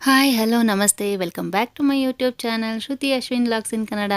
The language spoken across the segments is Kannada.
ಹಾಯ್ ಹಲೋ ನಮಸ್ತೆ. Welcome back to my YouTube channel Shruti Ashwin vlogs in Kannada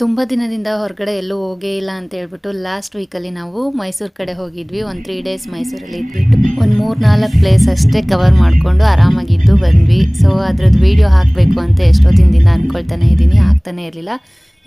ತುಂಬ ದಿನದಿಂದ ಹೊರಗಡೆ ಎಲ್ಲೂ ಹೋಗೇ ಇಲ್ಲ ಅಂತ ಹೇಳ್ಬಿಟ್ಟು ಲಾಸ್ಟ್ ವೀಕಲ್ಲಿ ನಾವು ಮೈಸೂರು ಕಡೆ ಹೋಗಿದ್ವಿ. ಒಂದು ತ್ರೀ ಡೇಸ್ ಮೈಸೂರಲ್ಲಿ ಇದ್ಬಿಟ್ಟು ಒಂದು ಮೂರು ನಾಲ್ಕು ಪ್ಲೇಸ್ ಅಷ್ಟೇ ಕವರ್ ಮಾಡಿಕೊಂಡು ಆರಾಮಾಗಿದ್ದು ಬಂದ್ವಿ. ಸೊ ಅದ್ರದ್ದು ವೀಡಿಯೋ ಹಾಕಬೇಕು ಅಂತ ಎಷ್ಟೋ ದಿನದಿಂದ ಅಂದ್ಕೊಳ್ತಾನೆ ಇದ್ದೀನಿ. ಹಾಕ್ತಾನೆ ಇರಲಿಲ್ಲ.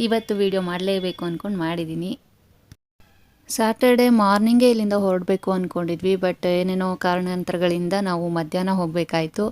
ಇವತ್ತು ವೀಡಿಯೋ ಮಾಡಲೇಬೇಕು ಅಂದ್ಕೊಂಡು ಮಾಡಿದ್ದೀನಿ. ಸ್ಯಾಟರ್ಡೆ ಮಾರ್ನಿಂಗೇ ಇಲ್ಲಿಂದ ಹೊರಡಬೇಕು ಅಂದ್ಕೊಂಡಿದ್ವಿ ಬಟ್ ಏನೇನೋ ಕಾರಣಾಂತರಗಳಿಂದ ನಾವು ಮಧ್ಯಾಹ್ನ ಹೋಗಬೇಕಾಯ್ತು.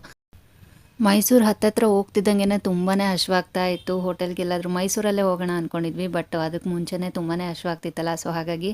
ಮೈಸೂರು ಹತ್ತತ್ರ ಹೋಗ್ತಿದ್ದಂಗೆ ತುಂಬಾ ಹಶ್ವಾಗ್ತಾ ಇತ್ತು. ಹೋಟೆಲ್ಗೆಲ್ಲಾದರೂ ಮೈಸೂರಲ್ಲೇ ಹೋಗೋಣ ಅಂದ್ಕೊಂಡಿದ್ವಿ ಬಟ್ ಅದಕ್ಕೆ ಮುಂಚೆನೇ ತುಂಬಾ ಹಶ್ವಾಗ್ತಿತ್ತಲ್ಲ. ಸೊ ಹಾಗಾಗಿ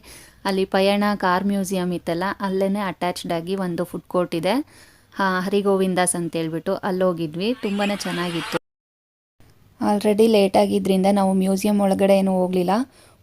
ಅಲ್ಲಿ ಪಯಣ ಕಾರ್ ಮ್ಯೂಸಿಯಂ ಇತ್ತಲ್ಲ ಅಲ್ಲೇ ಅಟ್ಯಾಚ್ಡ್ ಆಗಿ ಒಂದು ಫುಡ್ ಕೋರ್ಟ್ ಇದೆ. ಹರಿಗೋವಿಂದಾಸ್ ಅಂತೇಳ್ಬಿಟ್ಟು ಅಲ್ಲಿ ಹೋಗಿದ್ವಿ ತುಂಬಾ ಚೆನ್ನಾಗಿತ್ತು. ಆಲ್ರೆಡಿ ಲೇಟ್ ಆಗಿದ್ದರಿಂದ ನಾವು ಮ್ಯೂಸಿಯಂ ಒಳಗಡೆ ಏನು ಹೋಗಲಿಲ್ಲ.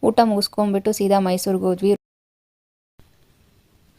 ಊಟ ಮುಗಿಸ್ಕೊಂಡ್ಬಿಟ್ಟು ಸೀದಾ ಮೈಸೂರಿಗೆ ಹೋದ್ವಿ.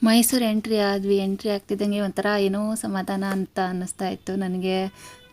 ಮೈಸೂರು ಎಂಟ್ರಿ ಆದ್ವಿ, ಎಂಟ್ರಿ ಆಗ್ತಿದ್ದಂಗೆ ಒಂಥರ ಏನೋ ಸಮಾಧಾನ ಅಂತ ಅನ್ನಿಸ್ತಾ ಇತ್ತು. ನನಗೆ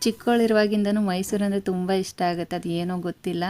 ಚಿಕ್ಕವಳಿರುವಾಗಿಂದನೂ ಮೈಸೂರು ಅಂದರೆ ತುಂಬ ಇಷ್ಟ ಆಗುತ್ತೆ, ಅದು ಏನೋ ಗೊತ್ತಿಲ್ಲ.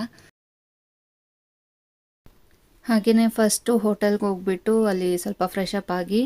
ಹಾಗೆಯೇ ಫಸ್ಟು ಹೋಟೆಲ್ಗೆ ಹೋಗ್ಬಿಟ್ಟು ಅಲ್ಲಿ ಸ್ವಲ್ಪ ಫ್ರೆಶ್ ಅಪ್ ಆಗಿ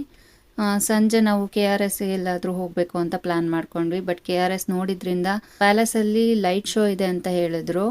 ಸಂಜೆ ನಾವು ಕೆ ಆರ್ ಎಸ್ ಎಲ್ಲಾದರೂ ಹೋಗಬೇಕು ಅಂತ ಪ್ಲ್ಯಾನ್ ಮಾಡ್ಕೊಂಡ್ವಿ. ಬಟ್ ಕೆ ಆರ್ ಎಸ್ ನೋಡಿದ್ರಿಂದ ಪ್ಯಾಲೇಸಲ್ಲಿ ಲೈಟ್ ಶೋ ಇದೆ ಅಂತ ಹೇಳಿದ್ರು.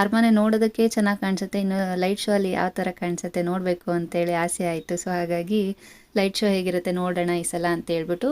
ಅರಮನೆ ನೋಡೋದಕ್ಕೆ ಚೆನ್ನಾಗಿ ಕಾಣಿಸುತ್ತೆ, ಇನ್ನು ಲೈಟ್ ಶೋ ಅಲ್ಲಿ ಯಾವ ಥರ ಕಾಣಿಸುತ್ತೆ ನೋಡಬೇಕು ಅಂತೇಳಿ ಆಸೆ ಆಯಿತು. ಸೊ ಹಾಗಾಗಿ ಲೈಟ್ ಶೋ ಹೇಗಿರುತ್ತೆ ನೋಡೋಣ ಈ ಸಲ ಅಂತ ಹೇಳ್ಬಿಟ್ಟು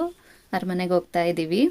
ಅರಮನೆಗೆ ಹೋಗ್ತಾ ಇದ್ದೀವಿ.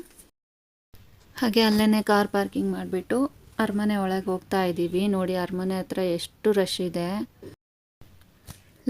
ಹಾಗೆ ಅಲ್ಲೇ ಕಾರ್ ಪಾರ್ಕಿಂಗ್ ಮಾಡಿಬಿಟ್ಟು ಅರಮನೆ ಒಳಗೆ ಹೋಗ್ತಾ ಇದ್ದೀವಿ. ನೋಡಿ ಅರಮನೆ ಹತ್ರ ಎಷ್ಟು ರಶ್ ಇದೆ.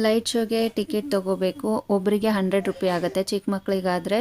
ಲೈಟ್ ಶೋಗೆ ಟಿಕೆಟ್ ತೊಗೋಬೇಕು. ಒಬ್ಬರಿಗೆ ಹಂಡ್ರೆಡ್ ರುಪಿ ಆಗುತ್ತೆ. ಚಿಕ್ಕ ಮಕ್ಕಳಿಗಾದರೆ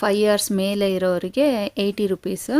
ಫೈವ್ ಇಯರ್ಸ್ ಮೇಲೆ ಇರೋರಿಗೆ eighty rupees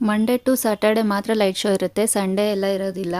Monday to Saturday ಮಾತ್ರ ಲೈಟ್ ಶೋ ಇರುತ್ತೆ ಸಂಡೇ ಎಲ್ಲ ಇರೋದಿಲ್ಲ.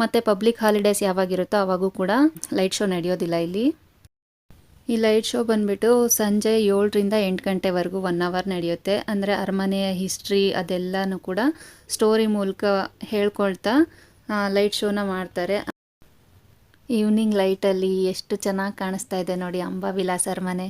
ಮತ್ತು ಪಬ್ಲಿಕ್ ಹಾಲಿಡೇಸ್ ಯಾವಾಗಿರುತ್ತೋ ಆವಾಗೂ ಕೂಡ ಲೈಟ್ ಶೋ ನಡೆಯೋದಿಲ್ಲ ಇಲ್ಲಿ. ಈ ಲೈಟ್ ಶೋ ಬಂದುಬಿಟ್ಟು ಸಂಜೆ ಏಳರಿಂದ ಎಂಟು ಗಂಟೆವರೆಗೂ ಒನ್ ಅವರ್ ನಡೆಯುತ್ತೆ. ಅಂದರೆ ಅರಮನೆಯ ಹಿಸ್ಟ್ರಿ ಅದೆಲ್ಲನೂ ಕೂಡ ಸ್ಟೋರಿ ಮೂಲಕ ಹೇಳ್ಕೊಳ್ತಾ ಲೈಟ್ ಶೋನ ಮಾಡ್ತಾರೆ. ಈವ್ನಿಂಗ್ ಲೈಟಲ್ಲಿ ಎಷ್ಟು ಚೆನ್ನಾಗಿ ಕಾಣಿಸ್ತಾ ಇದೆ ನೋಡಿ ಅಂಬಾ ವಿಲಾಸ ಅರಮನೆ.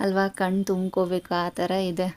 ಅಲ್ವಾ ಕಣ್ಣು ತುಂಬ್ಕೋಬೇಕು, ಆ ಥರ ಇದೆ.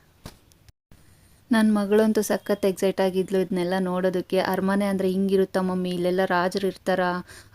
ನನ್ನ ಮಗಳಂತೂ ಸಖತ್ ಎಕ್ಸೈಟ್ ಆಗಿದ್ಲು ಇದನ್ನೆಲ್ಲ ನೋಡೋದಕ್ಕೆ. ಅರಮನೆ ಅಂದರೆ ಹಿಂಗಿರುತ್ತಾ ಮಮ್ಮಿ? ಇಲ್ಲೆಲ್ಲ ರಾಜರು ಇರ್ತಾರ?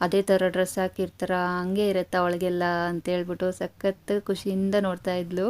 ಅದೇ ಥರ ಡ್ರೆಸ್ ಹಾಕಿರ್ತಾರ? ಹಂಗೆ ಇರುತ್ತಾ ಅವಳಿಗೆಲ್ಲ ಅಂತೇಳ್ಬಿಟ್ಟು ಸಖತ್ ಖುಷಿಯಿಂದ ನೋಡ್ತಾ ಇದ್ಲು.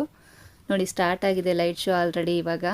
ನೋಡಿ ಸ್ಟಾರ್ಟ್ ಆಗಿದೆ ಲೈಟ್ ಶೋ ಆಲ್ರೆಡಿ ಇವಾಗ.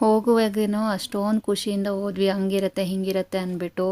ಹೋಗುವಾಗೇನೋ ಅಷ್ಟೊಂದು ಖುಷಿಯಿಂದ ಹೋದ್ವಿ ಹಂಗಿರುತ್ತೆ, ಹಿಂಗಿರುತ್ತೆ ಅಂದ್ಬಿಟ್ಟು.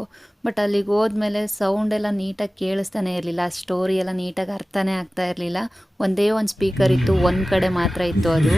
ಬಟ್ ಅಲ್ಲಿಗೆ ಹೋದ್ಮೇಲೆ ಸೌಂಡ್ ಎಲ್ಲ ನೀಟಾಗಿ ಕೇಳಿಸ್ತಾನೆ ಇರಲಿಲ್ಲ. ಆ ಸ್ಟೋರಿ ಎಲ್ಲ ನೀಟಾಗಿ ಅರ್ಥನೇ ಆಗ್ತಾ ಇರಲಿಲ್ಲ. ಒಂದೇ ಒಂದು ಸ್ಪೀಕರ್ ಇತ್ತು, ಒಂದು ಕಡೆ ಮಾತ್ರ ಇತ್ತು ಅದು.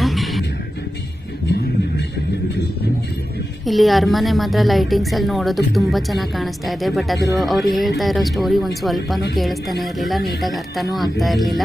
ಇಲ್ಲಿ ಅರಮನೆ ಮಾತ್ರ ಲೈಟಿಂಗ್ಸಲ್ಲಿ ನೋಡೋದಕ್ಕೆ ತುಂಬ ಚೆನ್ನಾಗಿ ಕಾಣಿಸ್ತಾ ಇದೆ. ಬಟ್ ಅದ್ರ ಅವ್ರು ಹೇಳ್ತಾ ಇರೋ ಸ್ಟೋರಿ ಒಂದು ಸ್ವಲ್ಪನೂ ಕೇಳಿಸ್ತಾನೆ ಇರಲಿಲ್ಲ, ನೀಟಾಗಿ ಅರ್ಥನೂ ಆಗ್ತಾ ಇರಲಿಲ್ಲ.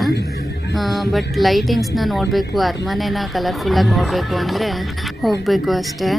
ಬಟ್ ಲೈಟಿಂಗ್ಸ್ನ ನೋಡಬೇಕು, ಅರಮನೆನ ಕಲರ್ಫುಲ್ಲಾಗಿ ನೋಡಬೇಕು ಅಂದರೆ ಹೋಗಬೇಕು ಅಷ್ಟೇ.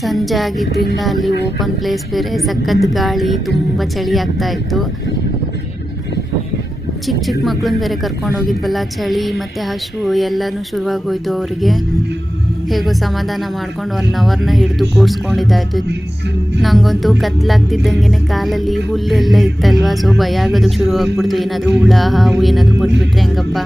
ಸಂಜೆ ಆಗಿದ್ದರಿಂದ ಅಲ್ಲಿ ಓಪನ್ ಪ್ಲೇಸ್ ಬೇರೆ, ಸಖತ್ ಗಾಳಿ, ತುಂಬ ಚಳಿ ಆಗ್ತಾ ಇತ್ತು. ಚಿಕ್ಕ ಚಿಕ್ಕ ಮಕ್ಕಳನ್ನ ಬೇರೆ ಕರ್ಕೊಂಡು ಹೋಗಿದ್ವಲ್ಲ, ಚಳಿ ಮತ್ತು ಹಸು ಎಲ್ಲನೂ ಶುರುವಾಗೋಯ್ತು ಅವರಿಗೆ. ಹೇಗೋ ಸಮಾಧಾನ ಮಾಡ್ಕೊಂಡು ಒನ್ ಅವರ್ನ ಹಿಡಿದು ಕೂರಿಸ್ಕೊಂಡಿದ್ದಾಯ್ತು. ನಂಗಂತೂ ಕತ್ಲಾಗ್ತಿದ್ದಂಗೆ ಕಾಲಲ್ಲಿ ಹುಲ್ಲೆಲ್ಲ ಇತ್ತಲ್ವ? ಸೊ ಭಯ ಆಗೋದಕ್ಕೆ ಶುರು ಆಗ್ಬಿಡ್ತು. ಏನಾದರೂ ಹುಳ, ಹಾವು ಏನಾದರೂ ಕೊಟ್ಬಿಟ್ರೆ ಹೆಂಗಪ್ಪ?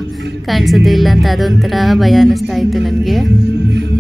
ಕಾಣಿಸೋದೇ ಇಲ್ಲ ಅಂತ ಅದೊಂಥರ ಭಯ ಅನ್ನಿಸ್ತಾ ಇತ್ತು ನನಗೆ.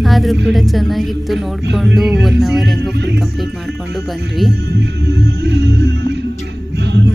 ಆದರೂ ಕೂಡ ಚೆನ್ನಾಗಿತ್ತು. ನೋಡಿಕೊಂಡು ಒನ್ ಅವರ್ ಹೆಂಗೋ ಫುಲ್ ಕಂಪ್ಲೀಟ್ ಮಾಡಿಕೊಂಡು ಬಂದ್ವಿ.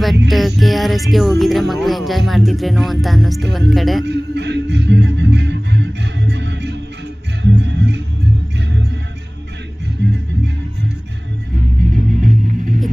ಬಟ್ ಕೆ ಆರ್ ಎಸ್ಗೆ ಹೋಗಿದ್ರೆ ಮಕ್ಕಳು ಎಂಜಾಯ್ ಮಾಡ್ತಿದ್ರೇನೋ ಅಂತ ಅನ್ನಿಸ್ತು ಒಂದು ಕಡೆ.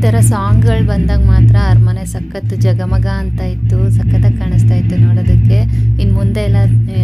ಥರ ಸಾಂಗ್ಗಳು ಬಂದಾಗ ಮಾತ್ರ ಅರಮನೆ ಸಖತ್ತು ಜಗಮಗ ಅಂತ ಇತ್ತು ಸಖತ್ತಾಗಿ ಕಾಣಿಸ್ತಾ ಇತ್ತು ನೋಡೋದಕ್ಕೆ. ಇನ್ನು ಮುಂದೆ ಎಲ್ಲ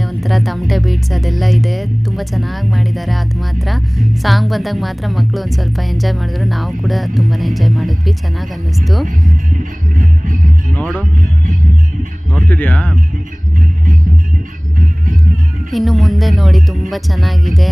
ಒಂಥರ ತಮಟೆ ಬೀಟ್ಸ್ ಅದೆಲ್ಲ ಇದೆ. ತುಂಬ ಚೆನ್ನಾಗಿ ಮಾಡಿದ್ದಾರೆ. ಅದು ಮಾತ್ರ, ಸಾಂಗ್ ಬಂದಾಗ ಮಾತ್ರ ಮಕ್ಕಳು ಒಂದು ಸ್ವಲ್ಪ ಎಂಜಾಯ್ ಮಾಡಿದ್ರು. ನಾವು ಕೂಡ ತುಂಬಾ ಎಂಜಾಯ್ ಮಾಡಿದ್ವಿ. ಚೆನ್ನಾಗಿ ಅನ್ನಿಸ್ತು. ಇನ್ನು ಮುಂದೆ ನೋಡಿ, ತುಂಬ ಚೆನ್ನಾಗಿದೆ.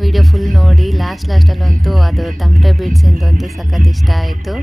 ವಿಡಿಯೋ ಫುಲ್ ನೋಡಿ ಲಾಸ್ಟ್ ಲಾಸ್ಟಲ್ಲಂತೂ ಅದು ತಮಟೆ ಬೀಡ್ಸಿಂದಂತೂ ಸಖತ್ ಇಷ್ಟ ಆಯಿತು.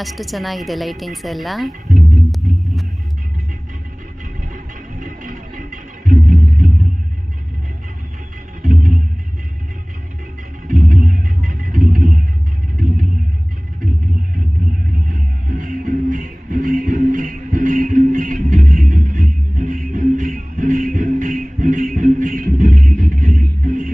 ಅಷ್ಟು ಚೆನ್ನಾಗಿದೆ ಲೈಟಿಂಗ್ಸ್ ಎಲ್ಲ.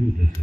ಇಲ್ಲಿಗೆ ಲೈಟ್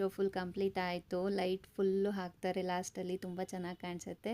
ಶೋ ಫುಲ್ ಕಂಪ್ಲೀಟ್ ಆಯಿತು. ಲೈಟ್ ಫುಲ್ಲು ಹಾಕ್ತಾರೆ ಲಾಸ್ಟಲ್ಲಿ. ತುಂಬ ಚೆನ್ನಾಗಿ ಕಾಣಿಸುತ್ತೆ.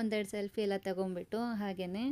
ಒಂದೆರಡು ಸೆಲ್ಫಿ ಎಲ್ಲ ತಗೊಂಡ್ಬಿಟ್ಟು ಹಾಗೆಯೇ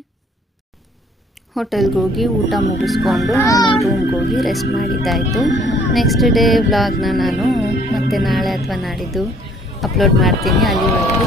ಹೋಟೆಲ್ಗೆ ಹೋಗಿ ಊಟ ಮುಗಿಸ್ಕೊಂಡು ಆಮೇಲೆ ರೂಮ್ಗೆ ಹೋಗಿ ರೆಸ್ಟ್ ಮಾಡಿದ್ದಾಯಿತು. ನೆಕ್ಸ್ಟ್ ಡೇ ವ್ಲಾಗ್ನ ನಾನು ಮತ್ತೆ ನಾಳೆ ಅಥವಾ ನಾಡಿದ್ದು ಅಪ್ಲೋಡ್ ಮಾಡ್ತೀನಿ. ಅಲ್ಲಿವರೆಗೂ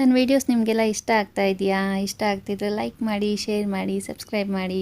ನನ್ನ ವೀಡಿಯೋಸ್ ನಿಮಗೆಲ್ಲ ಇಷ್ಟ ಆಗ್ತಾ ಇದೆಯಾ? ಇಷ್ಟ ಆಗ್ತಿದ್ರೆ ಲೈಕ್ ಮಾಡಿ ಶೇರ್ ಮಾಡಿ ಸಬ್ಸ್ಕ್ರೈಬ್ ಮಾಡಿ.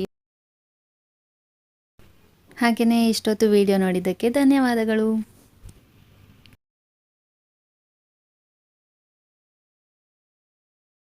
ಹಾಗೆಯೇ ಇಷ್ಟೊತ್ತು ವಿಡಿಯೋ ನೋಡಿದ್ದಕ್ಕೆ ಧನ್ಯವಾದಗಳು.